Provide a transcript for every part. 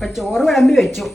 ഇപ്പൊ ചോറ് വിളമ്പി വെച്ചു.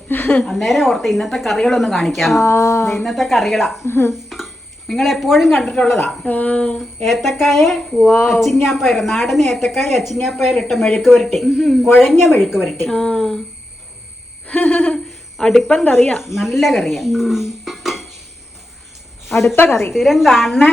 അന്നേരം ഓർത്ത് ഇന്നത്തെ കറികളൊന്ന് കാണിക്കാം. ഇന്നത്തെ കറികളാ. നിങ്ങൾ എപ്പോഴും കണ്ടിട്ടുള്ളതാ. ഏത്തക്കായ അച്ചിങ്ങാപ്പയർ നാടൻ ഏത്തക്കായ അച്ചിങ്ങാപ്പയർ ഇട്ട മെഴുക്ക് പുരട്ടി കുഴഞ്ഞ മെഴുക്ക് പുരട്ടി. അടുപ്പം കറിയാ. നല്ല കറിയാ. അടുത്ത കറി. സ്ഥിരം കാണുന്ന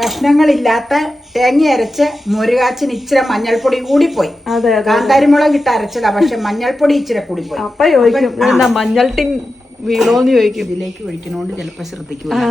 കഷ്ണങ്ങളില്ലാത്ത തേങ്ങ അരച്ച് മുരുകാച്ചിന് ഇച്ചിരി മഞ്ഞൾപ്പൊടി കൂടി പോയി. അതെ കാന്താരിമുളക് ഇട്ട് അരച്ചതാ പക്ഷെ മഞ്ഞൾപ്പൊടി ഇച്ചിരി കൂടി പോയി. അപ്പൊ ചോദിക്കും എന്താ മഞ്ഞൾ ടിൻ വീണോന്ന് ചോദിക്കും. ഇതിലേക്ക് ഒഴിക്കണോണ്ട് ചിലപ്പോ ശ്രദ്ധിക്കൂല. ആ,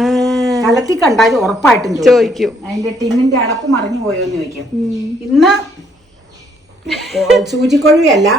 കലത്തി കണ്ടാൽ ഉറപ്പായിട്ടും ചോദിക്കും. അതിന്റെ ടിന്നിന്റെ അടപ്പ് മറിഞ്ഞു പോയോന്ന് ചോദിക്കും. ഇന്ന് സൂചിക്കൊഴുവല്ല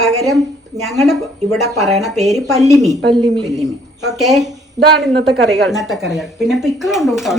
പകരം ഞങ്ങളുടെ ഇവിടെ പറയണ പേര് പല്ലിമീൻ പല്ലിമീൻ പല്ലിമീൻ ഓക്കെ. ഇതാണ് ഇന്നത്തെ കറികൾ. ഇന്നത്തെ കറികൾ. പിന്നെ പിക്കിളുണ്ട് കേട്ടോ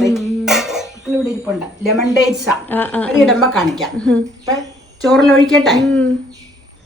ഇവിടെ ഇരിപ്പുണ്ട്. ലെമൺ ഡേറ്റ്സാ ഇടമ്പ കാണിക്കാം. അപ്പൊ ഉം.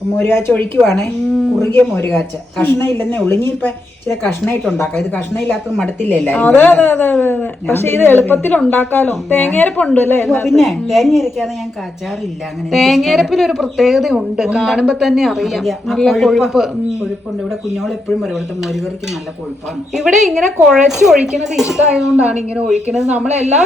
മോരുകാച്ച ഒഴിക്കുവാണേ. കുറുകിയ മോരുകാച്ച. കഷ്ണം ഇല്ലെന്നേ ഉള്ളു. ഇനി ഇപ്പൊ ചില കഷ്ണമായിട്ട് ഉണ്ടാക്കാം ഇത് കഷ്ണം ഇല്ലാത്ത മടത്തില്ലേ എല്ലാവരും അതെ അതെ അതെ അതെ പക്ഷെ ഇത് എളുപ്പത്തിൽ ഉണ്ടാക്കാലോ തേങ്ങയരപ്പുണ്ട് അല്ലേ പിന്നെ തേങ്ങ അരയ്ക്കാതെ ഞാൻ കാച്ചാറില്ല. അങ്ങനെ തേങ്ങയരപ്പിൽ ഒരു പ്രത്യേകത ഉണ്ട്. കാണുമ്പോ തന്നെ അറിയാം. നല്ല കൊഴുപ്പ്. കൊഴുപ്പുണ്ട്. ഇവിടെ കുഞ്ഞോൾ എപ്പോഴും പറയും ഇവിടുത്തെ മോരുകറിക്ക് നല്ല കൊഴുപ്പാണ്. ഇവിടെ ഇങ്ങനെ കുഴച്ച് ഒഴിക്കുന്നത് ഇഷ്ടമായതുകൊണ്ടാണ് ഇങ്ങനെ ഒഴിക്കുന്നത്. നമ്മൾ എല്ലാ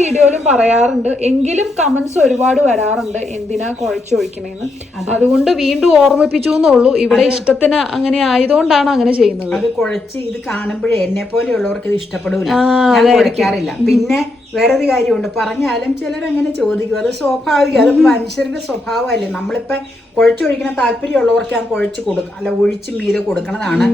വീഡിയോയിലും പറയാറുണ്ട്. എങ്കിലും കമന്റ്സ് ഒരുപാട് വരാറുണ്ട്. എന്തിനാ കുഴച്ച് ഒഴിക്കണേന്ന്. അതുകൊണ്ട് വീണ്ടും ഓർമ്മിപ്പിച്ചു എന്നുള്ളൂ. ഇവിടെ ഇഷ്ടത്തിന് അങ്ങനെ ആയതുകൊണ്ടാണ് അങ്ങനെ ചെയ്യുന്നത്. അത് കുഴച്ച് ഇത് കാണുമ്പോഴേ എന്നെ പോലെയുള്ളവർക്ക് ഇത് ഇഷ്ടപ്പെടില്ല ഞാൻ കുഴക്കാറില്ല പിന്നെ വേറൊരു കാര്യമുണ്ട്. പറഞ്ഞാലും ചിലർ അങ്ങനെ ചോദിക്കും. അത് സ്വാഭാവികം. അത് മനുഷ്യരുടെ സ്വഭാവമല്ലേ. നമ്മളിപ്പോ കുഴച്ചൊഴിക്കണ താല്പര്യമുള്ളവർക്ക് ഞാൻ കുഴച്ച് കൊടുക്കും അല്ല ഒഴിച്ച് മീതെ കൊടുക്കണതാണ്.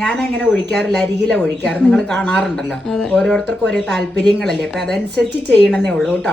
ഞാൻ അങ്ങനെ ഒഴിക്കാറില്ല. അരികില ഒഴിക്കാറ്. നിങ്ങൾ കാണാറുണ്ടല്ലോ. ഓരോരുത്തർക്കും ഓരോ താല്പര്യങ്ങളല്ലേ. അപ്പൊ അതനുസരിച്ച് ചെയ്യണമെന്നേ ഉള്ളൂ കേട്ടോ.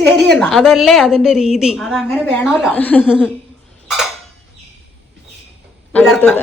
ശരി എന്നാ അതല്ലേ അതിന്റെ രീതി. അത് അങ്ങനെ വേണമല്ലോ.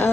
ആ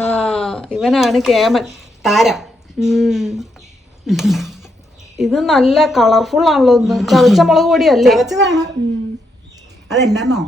ഇവനാണ് കേമൻ. താരം. ഇത് നല്ല കളർഫുൾ ആണല്ലോ ഒന്ന്. ചവച്ച മുളക് പൊടിയല്ലേ? ചതച്ചതാണ് ഉം. അതെന്നാന്നോ.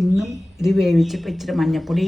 ഇന്നും ഇത് വേവിച്ചപ്പോ ഇച്ചിരി മഞ്ഞപ്പൊടി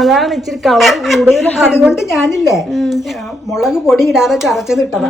അതാണ് ഇച്ചിരി കളർ കൂടുതൽ അതുകൊണ്ട് ഞാനില്ലേ മുളക് പൊടി ഇടാതെ ചതച്ചത് ഇട്ടത്.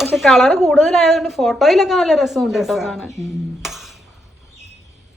പക്ഷെ കളർ കൂടുതലായതുകൊണ്ട് ഫോട്ടോയിലൊക്കെ നല്ല രസമുണ്ട് കേട്ടോ കാണാൻ.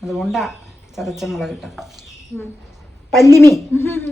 അതുകൊണ്ടാ ചതച്ച മുളക് ഇട്ടത്. പല്ലിമീൻ.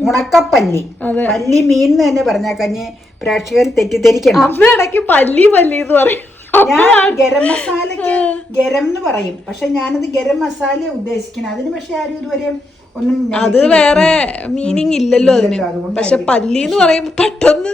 ഉണക്കപ്പല്ലി. പല്ലി മീൻ എന്ന് തന്നെ പറഞ്ഞാൽ കഞ്ഞ് പ്രേക്ഷകർ തെറ്റിദ്ധരിക്കണം അമ്മ ഇടയ്ക്ക് പല്ലി പല്ലി എന്ന് പറയും. ഞാൻ ഗരം മസാലക്ക് ഗരം എന്ന് പറയും. പക്ഷെ ഞാനത് ഗരം മസാല ഉദ്ദേശിക്കണം അതിന് പക്ഷെ ആരും ഇതുവരെയും ഒന്നും അത് വേറെ മീനിങ് ഇല്ലല്ലോ അതിന്. പക്ഷെ പല്ലി എന്ന് പറയുമ്പോ പെട്ടെന്ന്.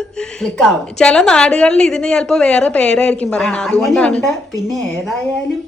ചില നാടുകളിൽ ഇതിന് ചിലപ്പോ വേറെ പേരായിരിക്കും പറയുന്നത്. അതുകൊണ്ടാണ് പിന്നെ ഏതായാലും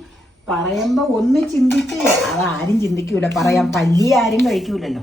പറയുമ്പോ ഒന്ന് ചിന്തിച്ച് അത് ആരും ചിന്തിക്കൂല. പറയാൻ പല്ലി ആരും കഴിക്കൂലല്ലോ.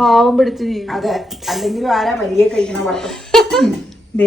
പാവം പിടിച്ച് അതെ അല്ലെങ്കിലും ആരാ പല്ലിയെ കഴിക്കണ ദേ,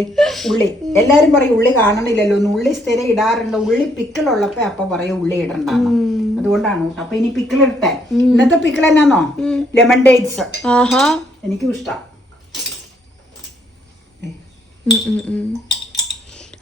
ഉള്ളി. എല്ലാരും പറയും ഉള്ളി കാണണില്ലല്ലോ. ഒന്ന് ഉള്ളി സ്ഥിരം ഇടാറുണ്ട്. ഉള്ളി പിക്കിൾ ഉള്ളപ്പോ അപ്പൊ പറയും ഉള്ളി ഇടണ്ട അതുകൊണ്ടാണ് കേട്ടോ. അപ്പൊ ഇനി പിക്കിൾ ഇട്ടെ ഇന്നത്തെ പിക്കിൾ എന്നാന്നോ? ലെമൺ ഡേറ്റ്സ് എനിക്കും ഇഷ്ടം.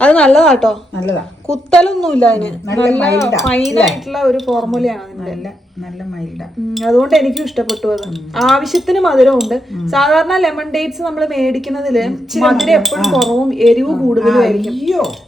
അത് നല്ലതാട്ടോ. നല്ലതാ. കുത്തലൊന്നുമില്ല അതിന്. നല്ല ആയിട്ടുള്ള ഒരു ഫോർമുലയാണ് അതിന്റെ നല്ല നല്ല മൈൽഡാ. അതുകൊണ്ട് എനിക്കും ഇഷ്ടപ്പെട്ടു അത്. ആവശ്യത്തിന് മധുരമുണ്ട്. സാധാരണ ലെമൺ ഡേറ്റ്സ് നമ്മൾ മേടിക്കുന്നതിൽ മധുരം. എപ്പോഴും കുറവും എരിവ് കൂടുതലും ആയിരിക്കും.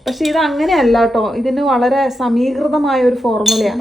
പക്ഷെ ഇത് അങ്ങനെയല്ല കേട്ടോ ഇതിന് വളരെ സമീകൃതമായ ഒരു ഫോർമുലയാണ്.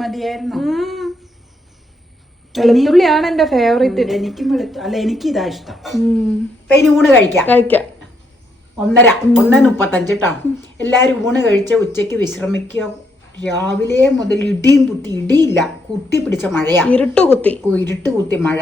വെളുത്തുള്ളിയാണ് എന്റെ ഫേവറേറ്റ് എനിക്കും അല്ല എനിക്ക് ഇതാ ഇഷ്ടം ഊണ് കഴിക്കാം. കഴിക്കാം. ഒന്നര ഒന്ന് മുപ്പത്തഞ്ച് കേട്ടോ എല്ലാവരും ഊണ് കഴിച്ച് ഉച്ചയ്ക്ക് വിശ്രമിക്കുക. രാവിലെ മുതൽ ഇടിയും കുത്തി ഇടിയില്ല. കുത്തി പിടിച്ച മഴയാ. ഇരുട്ട് കുത്തി. ഇരുട്ട് കുത്തി മഴ.